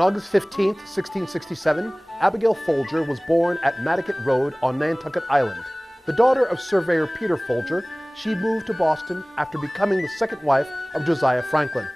August 15, 1667, Abiah Folger was born at Madaket Road on Nantucket Island. The daughter of surveyor Peter Folger, she moved to Boston after becoming the second wife of Josiah Franklin.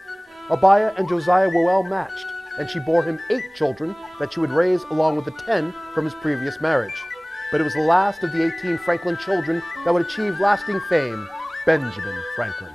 Abiah and Josiah were well matched, and she bore him eight children that she would raise along with the ten from his previous marriage. But it was the last of the 18 Franklin children that would achieve lasting fame, Benjamin Franklin.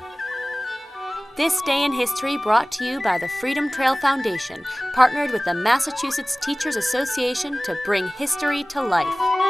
This Day in History brought to you by the Freedom Trail Foundation, partnered with the Massachusetts Teachers Association to bring history to life.